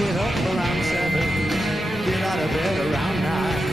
around seven. Get out of bed around nine.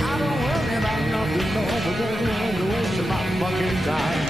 I don't worry about nothing more, but there's no way to waste my fucking time.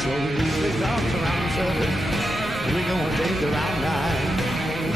So we usually talks around seven. We go on dates around nine.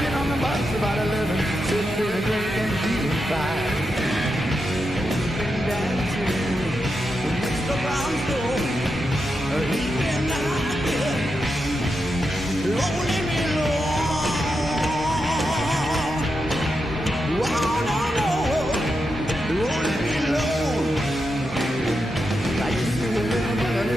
Get on the bus about eleven. Sit feeling great and feeling fine.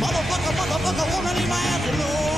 Motherfucker, motherfucker, wanna leave my ass alone.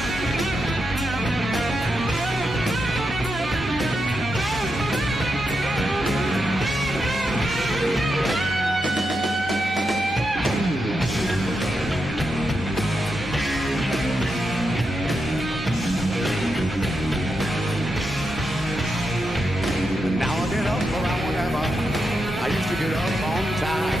I get up on time.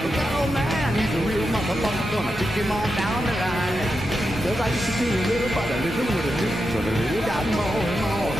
But that old man, he's a real motherfucker, gonna kick him on down the line. Cause I used to be a little, but a little with a little, so the little got more and more.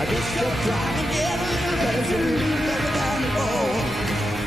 I just kept trying to get a little better, so the little better than before.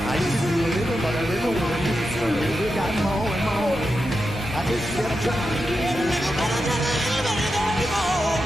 I used to be a little, but a little with a little, so the little got more and more. I just kept trying to get a little better, than a little better than before.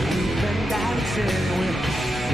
We've been dancing with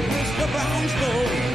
Mr. Brownstone. And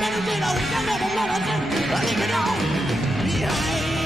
didn't know meditate, I never meditate. I leave it all behind.